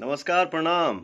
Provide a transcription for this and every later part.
नमस्कार, प्रणाम।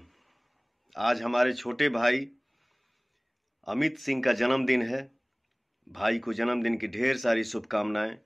आज हमारे छोटे भाई अमित सिंह का जन्मदिन है। भाई को जन्मदिन की ढेर सारी शुभकामनाएँ।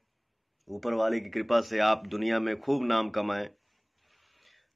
ऊपर वाले की कृपा से आप दुनिया में खूब नाम कमाएँ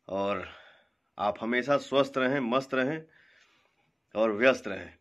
और आप हमेशा स्वस्थ रहें, मस्त रहें और व्यस्त रहें।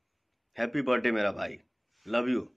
हैप्पी बर्थडे मेरा भाई। Love you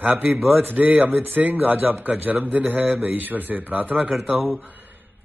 happy birthday Amit Singh. आज आपका जन्मदिन है। मैं ईश्वर से प्रार्थना करता हूँ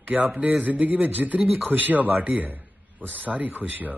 कि आपने ज़िंदगी में जितनी भी खुशियाँ बांटी है, वो सारी खुशियाँ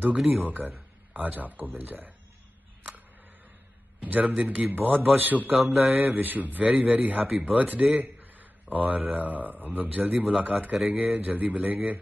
दुगनी होकर आज आपको मिल जाए। जन्मदिन की बहुत बहुत शुभकामनाएँ wish you very very happy birthday और हम लोग जल्दी मुलाकात करेंगे, जल्दी मिलेंगे।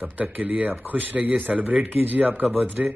तब तक के लिए आप खुश रहिए सेलिब्रेट कीजिए आपका birthday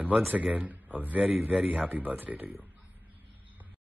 and once again a very very happy birthday to you